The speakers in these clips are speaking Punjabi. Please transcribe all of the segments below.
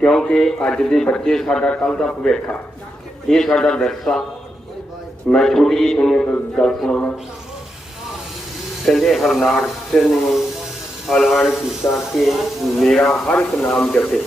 ਕਿਉਂਕਿ ਅੱਜ ਦੇ ਬੱਚੇ ਸਾਡਾ ਕੱਲ ਦਾ ਭਵਿੱਖ ਆ। ਇਹ ਸਾਡਾ ਵਿਰਸਾ ਮੈਂ ਛੋਟੀ ਜਿਹੀ ਤੁਹਾਨੂੰ ਇੱਕ ਗੱਲ ਸੁਣਾਵਾਂ। ਕਹਿੰਦੇ ਹਰਨਾਟ ਸਿੰਘ ਨੇ ਐਲਾਨ ਕੀਤਾ ਕਿ ਮੇਰਾ ਹਰ ਇੱਕ ਨਾਮ ਜਪੇ।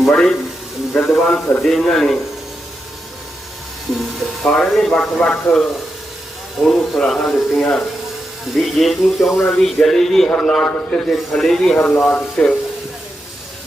ਬੜੇ ਵਿਦਵਾਨ ਸੱਦੇ ਇਹਨਾਂ ਨੇ। ਸਾਰੇ ਨੇ ਵੱਖ-ਵੱਖ ਉਹਨੂੰ ਸਲਾਹਾਂ ਦਿੱਤੀਆਂ ਵੀ ਜੇ ਤੂੰ ਚਾਹੁੰਦਾ ਵੀ ਜਲੇ ਵੀ ਹਰਨਾਟਕ ਚ ਤੇ ਥਲੇ ਵੀ ਹਰਨਾਟਕ ਚ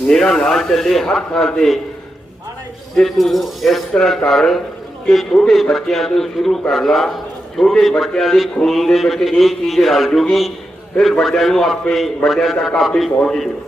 ਮੇਰਾ ਨਾਂ ਚੱਲੇ ਹਰ ਥਾਂ ਤੇ। ਤੇ ਤੂੰ ਇਸ ਤਰ੍ਹਾਂ ਕਰ ਕਿ ਛੋਟੇ ਬੱਚਿਆਂ ਤੋਂ ਸ਼ੁਰੂ ਕਰ ਲਾ। ਛੋਟੇ ਬੱਚਿਆਂ ਦੇ ਖੂਨ ਦੇ ਵਿੱਚ ਇਹ ਚੀਜ਼ ਰਲ ਜੂਗੀ, ਫਿਰ ਵੱਡਿਆਂ ਨੂੰ ਆਪੇ, ਵੱਡਿਆਂ ਤੱਕ ਆਪੇ ਪਹੁੰਚ ਜੂ।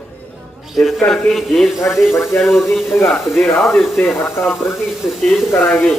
ਇਸ ਕਰਕੇ ਜੇ ਸਾਡੇ ਬੱਚਿਆਂ ਨੂੰ ਅਸੀਂ ਸੰਘਰਸ਼ ਦੇ ਰਾਹ ਦੇ ਉੱਤੇ ਹੱਕਾਂ ਪ੍ਰਤੀ ਸੁਚੇਤ ਕਰਾਂਗੇ,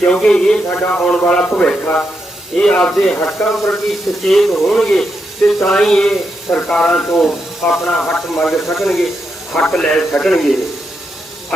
ਕਿਉਂਕਿ ਇਹ ਸਾਡਾ ਆਉਣ ਵਾਲਾ ਭਵਿੱਖ ਆ। ਇਹ ਆਪਦੇ ਹੱਕਾਂ ਪ੍ਰਤੀ ਸੁਚੇਤ ਹੋਣਗੇ ਤੇ ਤਾਂ ਹੀ ਇਹ ਸਰਕਾਰਾਂ ਤੋਂ ਆਪਣਾ ਹੱਕ ਮੰਗ ਸਕਣਗੇ। ਹੱਕ ਲੈ ਸਕਣਗੇ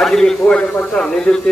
ਅੱਜ ਵੇਖੋ ਅੱਜ ਆਪਾਂ ਧਰਨੇ ਦੇ ਉੱਤੇ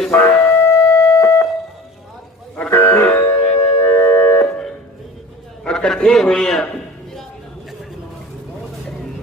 ਇਕੱਠੇ ਹੋਏ ਆ।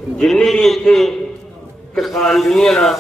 ਜਿੰਨੀ ਵੀ ਇੱਥੇ ਕਿਸਾਨ ਯੂਨੀਅਨ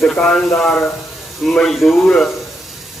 ਦੁਕਾਨਦਾਰ, ਮਜ਼ਦੂਰ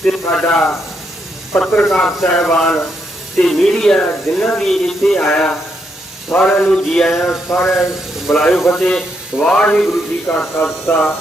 ਤੇ ਸਾਡਾ ਪੱਤਰਕਾਰ ਸਾਹਿਬਾਨ ਤੇ ਮੀਡੀਆ ਜਿੰਨਾ ਵੀ ਇੱਥੇ ਆਇਆ, ਸਾਰਿਆਂ ਨੂੰ ਜੀ ਆਇਆਂ ਸਾਰੇ ਬੁਲਾਇਓ ਫਤਿਹ। ਵਾਹਿਗੁਰੂ ਜੀ ਕਾ ਖਾਲਸਾ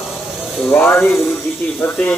ਵਾਹਿਗੁਰੂ ਜੀ ਕੀ ਫਤਿਹ।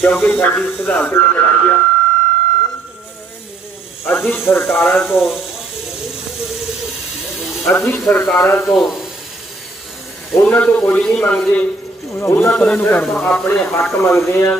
ਕਿਉਂਕਿ ਸਾਡੀ ਸਿਧਾਂਤ ਲੜਾਈ ਆ ਅਸੀਂ ਸਰਕਾਰਾਂ ਤੋਂ ਅਸੀਂ ਸਰਕਾਰਾਂ ਤੋਂ ਉਹਨਾਂ ਤੋਂ ਕੁਝ ਨਹੀਂ ਮੰਗਦੇ। ਉਹਨਾਂ ਤੋਂ ਸਿਰਫ ਆਪਣੇ ਹੱਕ ਮੰਗਦੇ ਆ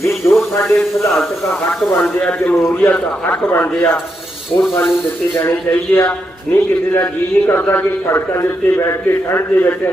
ਵੀ ਜੋ ਸਾਡੇ ਸਿਧਾਂਤਕ ਹੱਕ ਬਣਦੇ ਆ ਜਮਹੂਰੀਅਤ ਹੱਕ ਬਣਦੇ ਆ ਉਹ ਸਾਨੂੰ ਦਿੱਤੇ ਜਾਣੇ ਚਾਹੀਦੇ ਆ। ਨਹੀਂ ਕਿਸੇ ਦਾ ਜੀ ਨਹੀਂ ਕਰਦਾ ਕਿ ਸੜਕਾਂ ਦੇ ਉੱਤੇ ਬੈਠ ਕੇ ਠੰਡ ਦੇ ਵਿੱਚ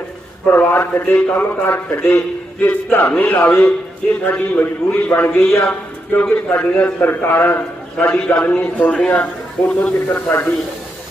ਪਰਿਵਾਰ ਛੱਡੇ, ਕੰਮਕਾਰ ਛੱਡੇ ਤੇ ਧਰਨੇ ਲਾਵੇ ਇਹ ਸਾਡੀ ਮਜਬੂਰੀ ਬਣ ਗਈ ਆ, ਕਿਉਂਕਿ ਸਾਡੀਆਂ ਸਰਕਾਰਾਂ ਸਾਡੀ ਗੱਲ ਨਹੀਂ ਸੁਣਦੀਆਂ ਉਦੋਂ ਤੱਕ ਸਾਡੀ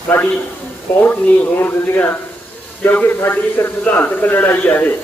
ਸਾਡੀ ਪਹੁੰਚ ਨਹੀਂ ਹੋਣ ਦਿੰਦੀਆਂ, ਕਿਉਂਕਿ ਸਾਡੀ ਇੱਕ ਸਿਧਾਂਤਕ ਲੜਾਈ ਆ ਇਹ।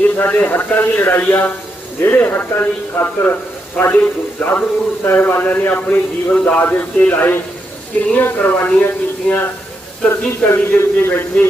ਇਹ ਸਾਡੇ ਹੱਕਾਂ ਦੀ ਲੜਾਈ ਆ, ਜਿਹੜੇ ਹੱਕਾਂ ਦੀ ਖਾਤਰ ਸਾਡੇ ਦਸ ਗੁਰੂ ਸਾਹਿਬਾਨਾਂ ਨੇ ਆਪਣੇ ਜੀਵਨ ਦਾ ਦੇ ਉੱਤੇ ਲਾਏ ਕਿੰਨੀਆਂ ਕੁਰਬਾਨੀਆਂ ਕੀਤੀਆਂ ਸੱਚੀ ਕਵੀ ਦੇ ਉੱਤੇ ਬੈਠੇ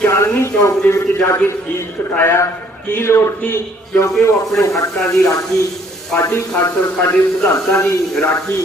ਚਾਂਦਨੀ ਚੌਕ ਦੇ ਵਿੱਚ ਜਾ ਕੇ ਸੀਸ ਕਟਾਇਆ, ਕੀ ਲੋੜ ਸੀ? ਕਿਉਂਕਿ ਉਹ ਆਪਣੇ ਹੱਕਾਂ ਦੀ ਰਾਖੀ, ਸਾਡੀ ਖਾਤਰ ਸਾਡੇ ਸਿਧਾਂਤਾਂ ਦੀ ਰਾਖੀ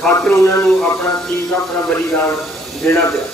ਖਾਤਰ ਉਹਨਾਂ ਨੂੰ ਆਪਣਾ ਸੀਸ, ਆਪਣਾ ਬਲੀਦਾਨ ਦੇਣਾ ਪਿਆ।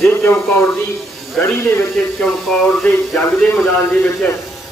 ਜੇ ਚੌਕੌਰ ਦੀ ਗੜੀ ਦੇ ਵਿੱਚ, ਚੌਕੌਰ ਦੇ ਜੰਗ ਦੇ ਮੈਦਾਨ ਦੇ ਵਿੱਚ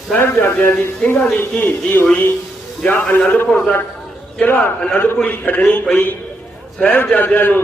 ਸਾਹਿਬਜ਼ਾਦਿਆਂ ਦੀ ਸਿੰਘਾਂ ਦੀ ਸ਼ਹੀਦੀ ਹੋਈ ਜਾਂ ਅਨੰਦਪੁਰ ਦਾ ਕਿਲਾ ਅਨੰਦਪੁਰੀ ਛੱਡਣੀ ਪਈ, ਸਾਹਿਬਜ਼ਾਦਿਆਂ ਨੂੰ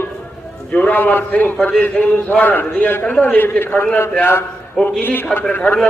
ਜੋਰਾਵਰ ਸਿੰਘ, ਫਤਿਹ ਸਿੰਘ ਨੂੰ ਸਹਾਰਾ ਦੀਆਂ ਕੰਧਾਂ ਦੇ ਕੇ ਖੜਨਾ ਪਿਆ ਉਹ ਕਿਹਦੀ ਖਾਤਰ ਖੜਨਾ